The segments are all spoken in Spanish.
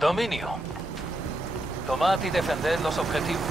Dominio. Tomad y defended los objetivos.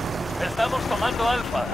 Estamos tomando Alfa.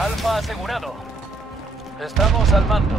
Alfa asegurado. Estamos al mando.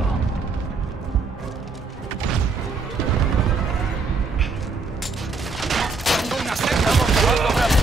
Tomando.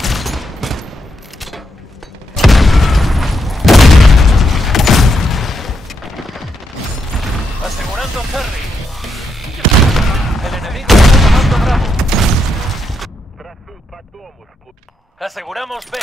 Aseguramos B.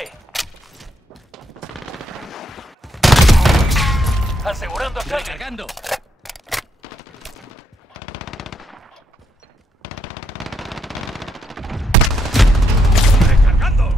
Asegurando. Recargando. Recargando.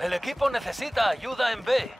El equipo necesita ayuda en B.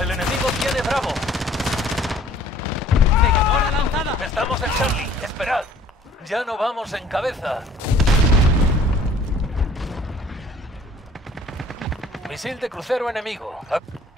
El enemigo tiene Bravo. Estamos en Charlie. Esperad. Ya no vamos en cabeza. Misil de crucero enemigo.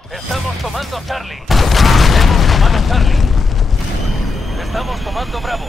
Estamos tomando Charlie. Hemos tomado Charlie. Estamos tomando Bravo.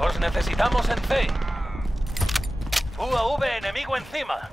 Os necesitamos en C. UAV enemigo encima.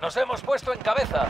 Nos hemos puesto en cabeza.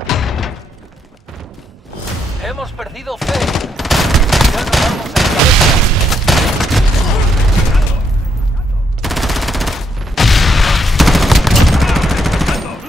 Hemos perdido C. Ya no vamos en cabeza.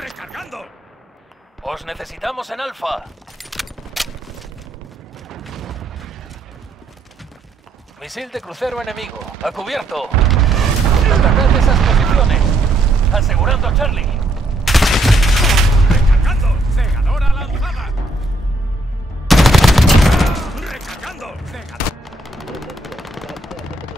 Recargando. Os necesitamos en Alfa. Misil de crucero enemigo. A cubierto. Atacad esas posiciones. Asegurando a Charlie.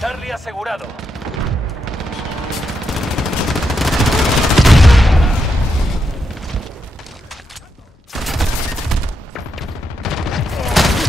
Charlie asegurado.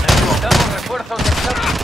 Necesitamos refuerzos de Charlie.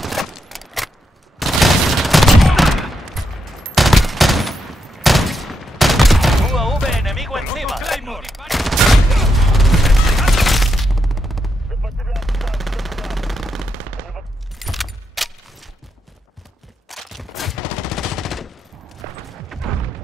UAV enemigo encima. Claymore.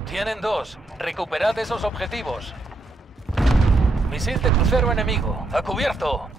Tienen dos. Recuperad esos objetivos. Misil de crucero enemigo. A cubierto.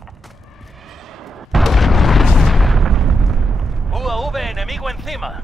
UAV enemigo encima.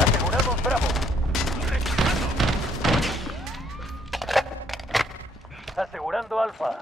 Aseguramos Bravo. Asegurando Alfa.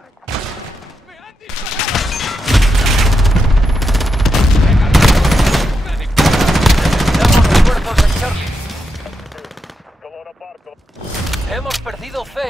Necesitamos refuerzos en Charlie. Hemos perdido C.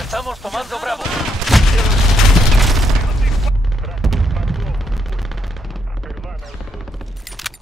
Estamos tomando Bravo.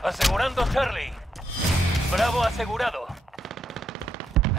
Asegurando Charlie. Bravo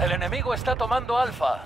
El enemigo está tomando Alfa.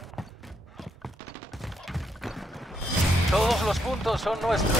Todos los puntos son nuestros.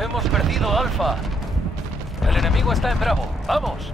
Hemos perdido Alfa. El enemigo está en Bravo. ¡Vamos!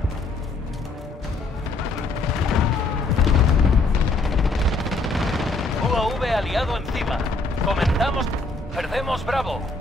UAV aliado encima. Comenzamos. Perdemos Bravo.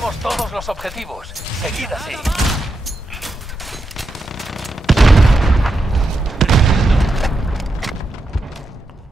Tenemos todos los objetivos. Seguid así.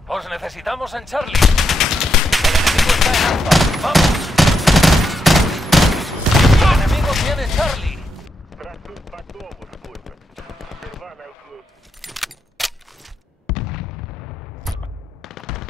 Os necesitamos en Charlie. El enemigo está en Alfa. ¡Vamos! El enemigo tiene Charlie.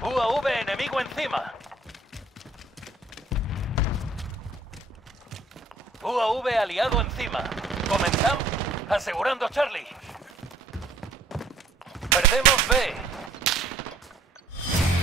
UAV enemigo encima. UAV aliado encima. Comenzamos asegurando Charlie. Perdemos B.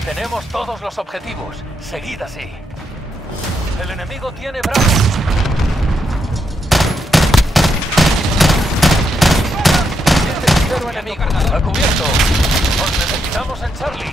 Tenemos todos los objetivos. Seguid así. El enemigo tiene brazos. Pero enemigo. A cubierto. Os necesitamos en Charlie.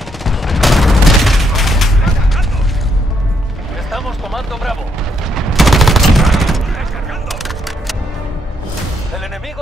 Estamos tomando Bravo.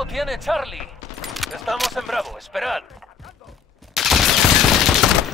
Tiene Charlie. Estamos en Bravo, esperad.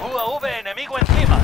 UAV enemigo encima.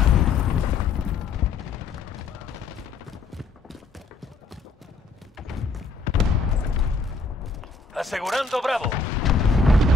Asegurando Bravo.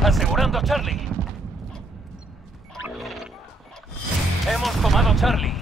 Asegurando Charlie. Hemos tomado Charlie.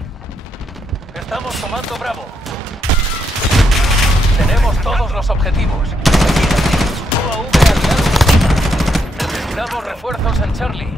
Estamos tomando Bravo. Tenemos todos los objetivos. UAV aliado encima. Necesitamos refuerzos en Charlie.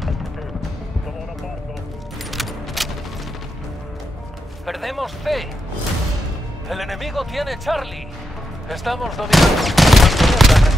Perdemos C. El enemigo tiene Charlie. Estamos dominando.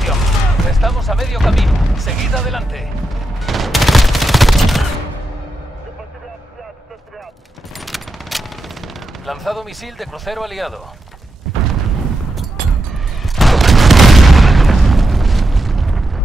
La. Estamos a medio camino. Seguid adelante. Lanzado misil de crucero aliado.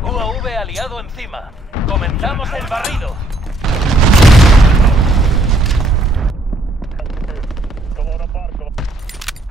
UAV aliado encima. Comenzamos el barrido.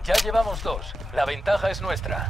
Ya llevamos dos. La ventaja es nuestra.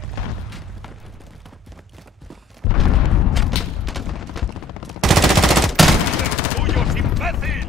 ¡Tuyos, imbécil!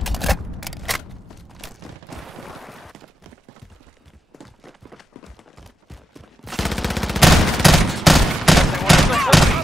Asegurando Charlie.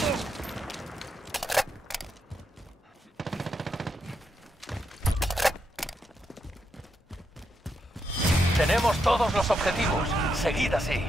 Tenemos todos objetivos. Seguid así.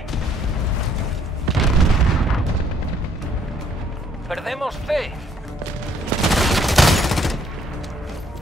Perdemos C.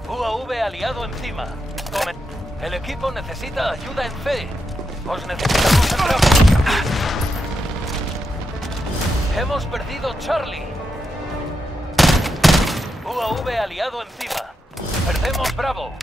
UAV aliado encima. El equipo necesita ayuda en C. Os necesitamos en Bravo. Hemos perdido Charlie. UAV aliado encima. Perdemos Bravo.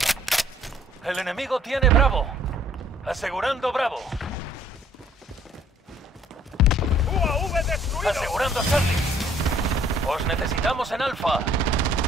El enemigo tiene Bravo. Asegurando Bravo. ¡UAV destruido! Asegurando Charlie. Os necesitamos en Alfa.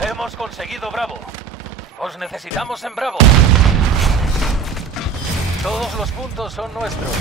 Hemos conseguido Bravo. Os necesitamos en Bravo. Todos los puntos son nuestros.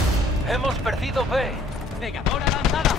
Hemos perdido B. ¡Negadora lanzada!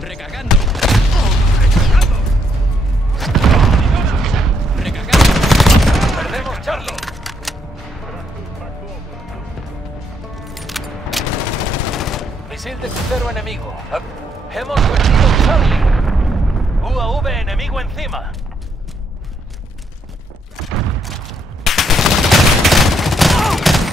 ¡Recargando! ¡Recargando!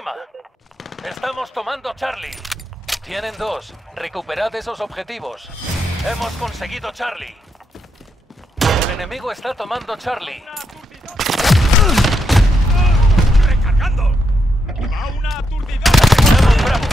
Encima. Estamos tomando Charlie. Tienen dos. Recuperad esos objetivos. Hemos conseguido Charlie. El enemigo está tomando Charlie. ¡Recargando! ¡Va una aturdidora! Tenemos Bravo.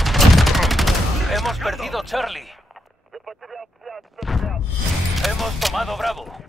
Hemos perdido Charlie. Hemos tomado Bravo.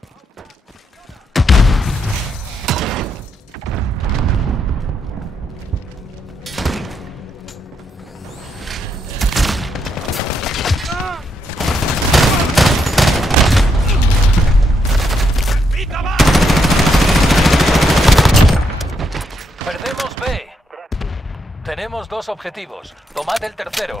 Tenemos dos objetivos. Tomad el tercero.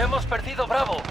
Hemos perdido Bravo.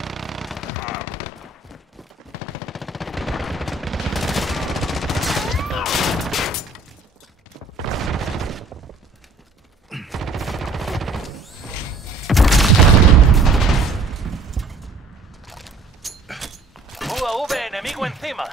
UAV enemigo encima.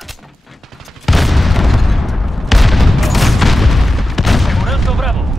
Asegurando Bravo.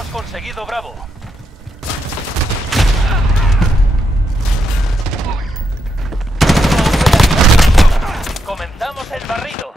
Hemos conseguido Bravo. Comenzamos el barrido.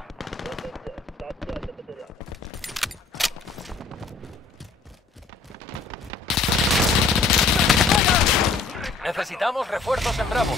Necesitamos refuerzos en Bravo.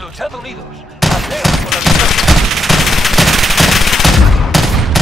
Luchad unidos. Haceos con victoria.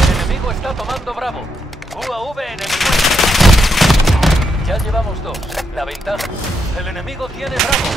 El enemigo está tomando Bravo. UAV enemigo. Ya llevamos dos. La ventaja... El enemigo tiene Bravo.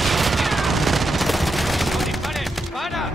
¡No ¡Para!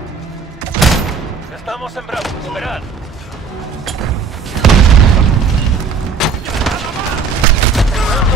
Estamos en Bravo. Esperad.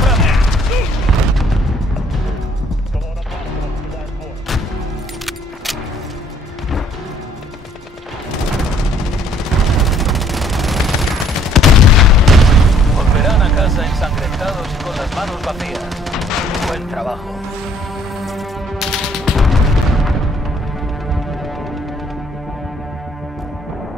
Bravo! las manos vacías. Buen trabajo.